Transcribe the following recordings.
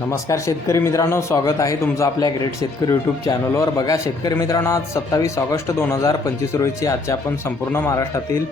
नमस्कार शेतकरी मित्रांनो स्वागत आहे तुमचं आपल्या ग्रेट शेतकरी यूट्यूब चॅनलवर बघा शेतकरी मित्रांनो आज सत्तावीस ऑगस्ट दोन हजार पंचवीस रोजीची आजच्या आपण संपूर्ण महाराष्ट्रातील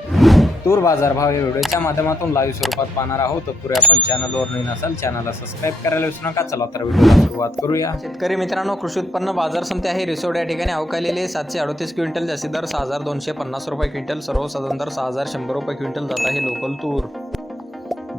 तूर बाजारभाव या व्हिडिओच्या माध्यमातून लाईव्ह स्वरूपात पाहणार आहोत. तत्पूर्वी आपण चॅनलवर नवीन असाल चॅनलला सबस्क्राईब करायला विसरू नका. चला तर व्हिडिओला सुरुवात करूया. शेतकरी मित्रांनो कृषी उत्पन्न बाजार समिती आहे. रिसोड या ठिकाणी अवकालेले सातशे अडतीस क्विंटल जास्ती दर सहा हजार दोनशे पन्नास रुपये क्विंटल सर्वसाधारण दर सहा हजार शंभर रुपये क्विंटल जात आहे लोकल तूर.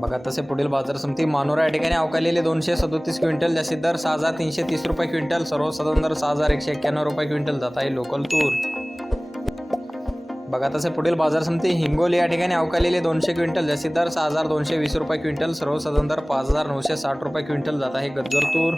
बघा तसे पुढील बाजार समिती मानोरा या ठिकाणी अवकालेले दोनशे सदोतीस क्विंटल जास्तीत दर सहा हजार तीनशे तीस रुपये क्विंटल सर्वसाधारण दर सहा हजार एकशे एक्क्याण्णव रुपये क्विंटल जात आहे लोकल तूर. बघा तसे पुढील बाजार समिती हिंगोली या ठिकाणी अवकालेले दोनशे क्विंटल जास्तीत दर सहा हजार दोनशे वीस रुपये क्विंटल सर्वसाधारण दर पाच हजार नऊशे साठ रुपये क्विंटल जात आहे गज्जर तूर.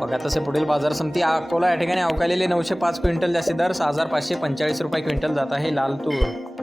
बघा तसे पुढील बाजार समिती अकोला या ठिकाणी अवकालेले नऊशे पाच क्विंटल जास्तीत दर सहा हजार पाचशे पंचेचाळीस रुपये क्विंटल जात आहे लाल तूर.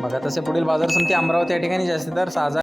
बघा तसे पुढील बाजार समिती अमरावती या ठिकाणी जास्त तर साजा